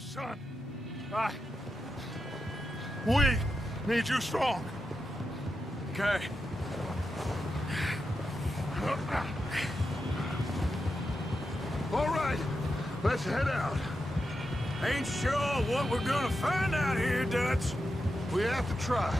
son. I, we need you strong. Okay. All right, let's head out. Ain't sure what we're gonna find out here, Dutch. We have to try.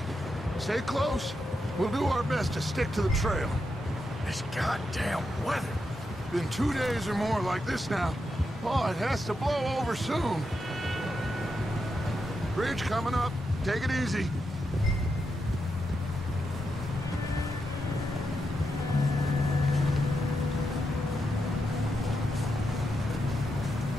Stay close. We'll do our best to stick to the trail. This goddamn weather. Been two days or more like this now. Oh, it has to blow over soon. Bridge coming up. Take it easy.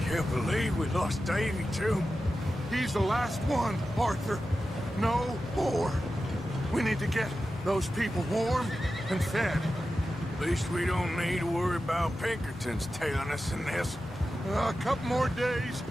Can't believe we lost Davy, too. He's the last one, Arthur. No more. We need to get those people warm and fed. At least we don't need to worry about Pinkertons tailing us in this. A couple more days,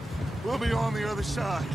we'll be on the other side.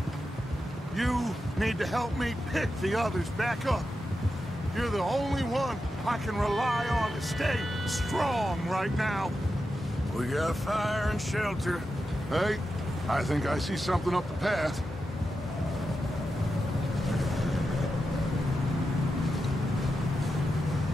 You need to help me pick the others back up. You're the only one I can rely on to stay strong right now. We got fire and shelter. Hey, I think I see something up the path.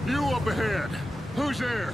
You up ahead. Who's there?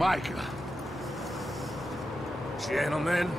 Micah. Gentlemen,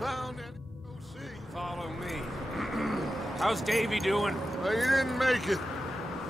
Found any OC? follow me. How's Davy doing? Well, you didn't make it.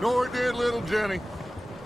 Nor did little Jenny.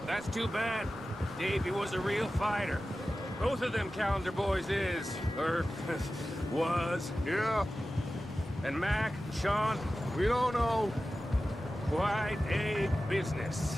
That's too bad. Davy was a real fighter. Both of them Callander boys is, or was. Yeah, And Mac, Sean, we don't know. quite a business.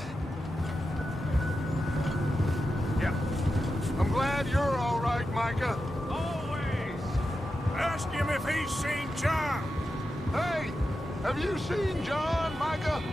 I'm glad you're all right, Micah. Always! Ask him if he's seen John. Hey, have you seen John, Micah?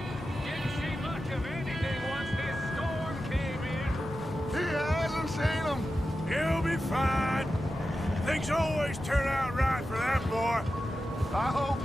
Didn't see much of anything once this storm came in. He hasn't seen him. He'll be fine. Things always turn out right for that boy. I hope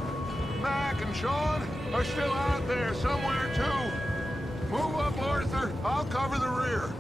Mac and Sean are still out there somewhere, too. Move up, Arthur. I'll cover the rear.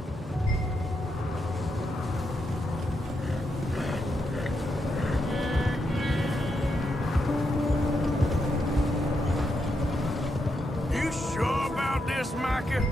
Sure about this, Micah?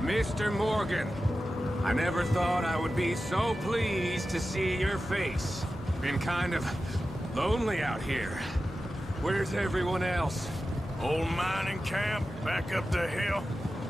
Mr. Morgan, I never thought I would be so pleased to see your face. Been kind of lonely out here. Where's everyone else? Old mining camp, back up the hill.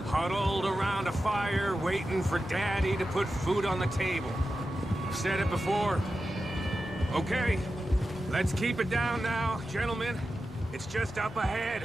Huddled around a fire, waiting for Daddy to put food on the table. Said it before. Okay, let's keep it down now, gentlemen. It's just up ahead.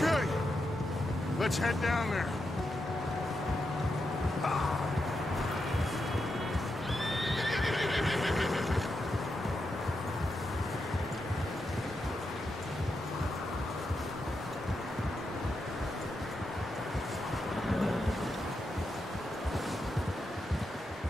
Okay. Let's head down there.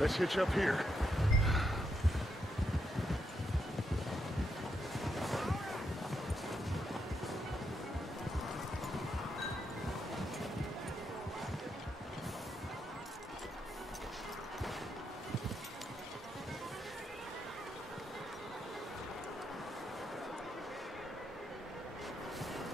Let's hitch up here.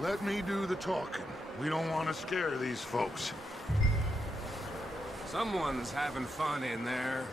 Let me do the talking. We don't want to scare these folks. Someone's having fun in there.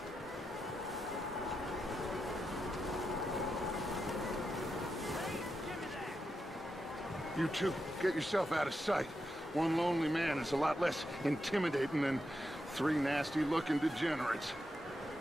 You two, get yourself out of sight. One lonely man is a lot less intimidating than three nasty-looking degenerates.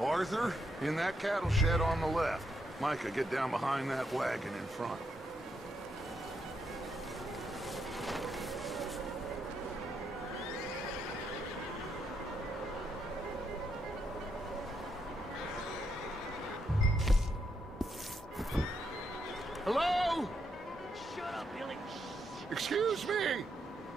Arthur, in that cattle shed on the left. Micah, get down behind that wagon in front.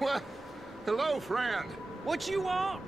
Well, hello, friend. What you want?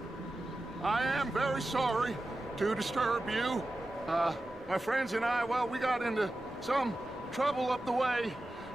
I am very sorry. to disturb you. Uh, my friends and I, well, we got into some trouble up the way,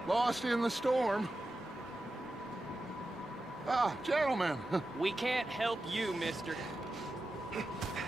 lost in the storm. Ah, gentlemen, We can't help you, mister.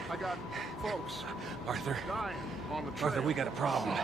I got folks Arthur, dying on the trail. Arthur, we got a problem.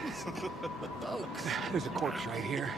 There's a corpse right here.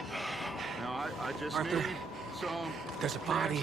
Now, I, I just Arthur, need some There's a body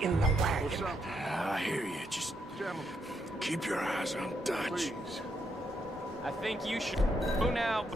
in the or wagon. Ah, I hear you. Just keep your eyes on Dutch. please. I think you should go now.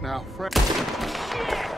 Now, Fred.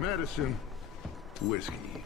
medicine, whiskey.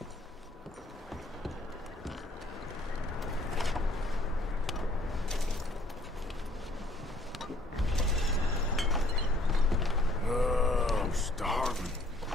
Oh, I'm starving.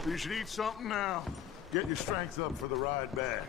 You should eat something now. Get your strength up for the ride back.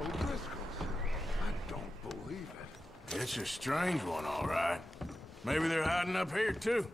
O'Driscoll's. I don't believe it. It's a strange one, all right. Maybe they're hiding up here, too.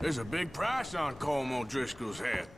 There's a big price on Colm O'Driscoll's head.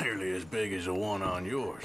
Nearly as big as the one on yours.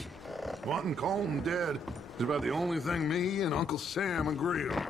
Wanting Colm dead is about the only thing me and Uncle Sam agree on.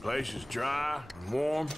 Place is dry and warm.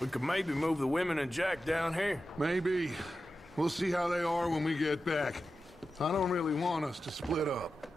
We could maybe move the women and Jack down here. Maybe. We'll see how they are when we get back. I don't really want us to split up.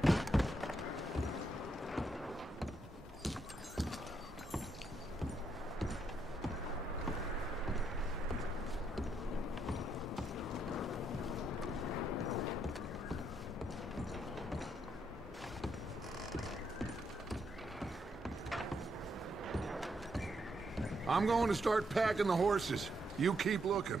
I'm going to start packing the horses. You keep looking.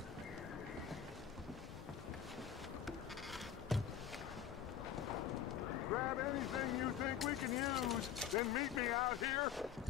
Grab anything you think we can use, then meet me out here.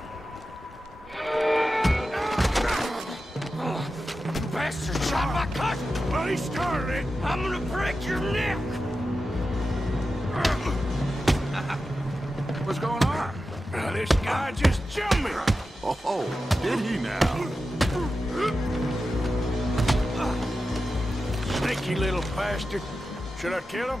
Kill him?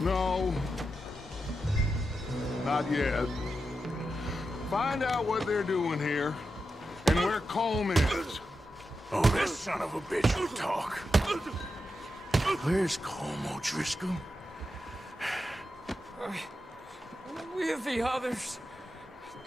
No. Not yet. Find out what they're doing here and where Colm is. Oh, this son of a bitch will talk. Where's Colm O'Driscoll? With the others.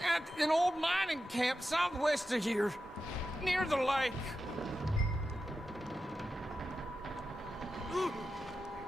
At an old mining camp southwest of here. Near the lake.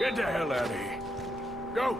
Get the hell out of here. Go.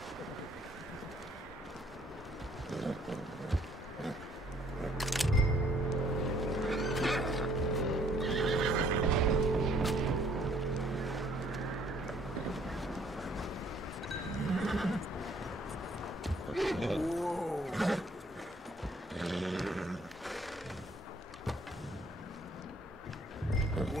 Yeah,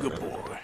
good boy.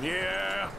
Yeah,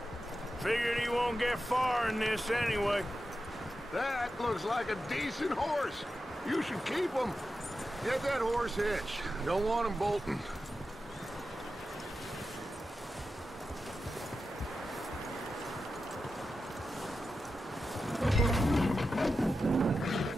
figured he won't get far in this anyway. That looks like a decent horse. You should keep him. Get that horse hitch. Don't want him bolting.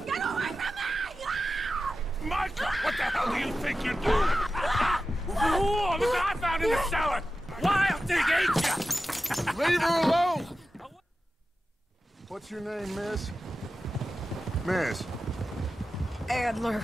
Get away from me! Micah, what the hell do you think you're doing? Oh, look what I found in the cellar! Wild thing ate ya! Leave her alone! What's your name, miss? Adler.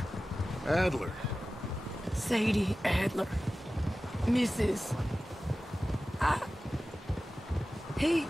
Adler. Sadie Adler. Mrs. I... He...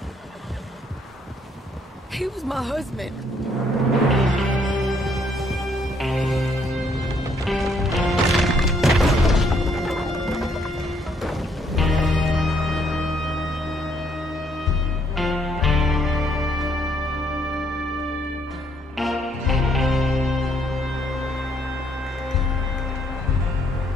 He was my husband.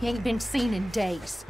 He ain't been seen in days.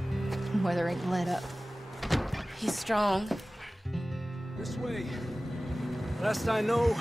Weather ain't let up. He's strong. This way. Last I know,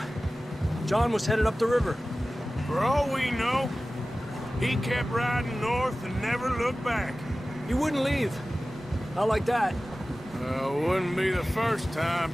John was headed up the river. For all we know, he kept riding north and never looked back. He wouldn't leave. Not like that. Uh, wouldn't be the first time.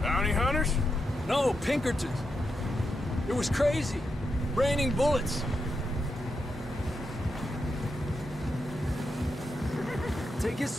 Bounty hunters? No, Pinkertons. It was crazy. Raining bullets. Take it slow.